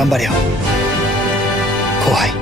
頑張れよ。後輩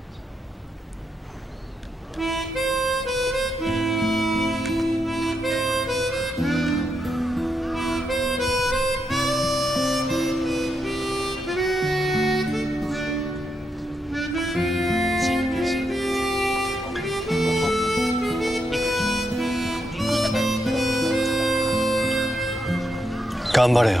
頑張れよ。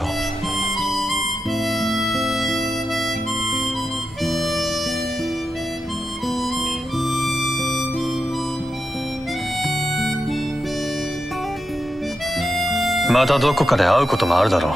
またどこかで会うこともあるだろう。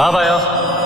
あばよ。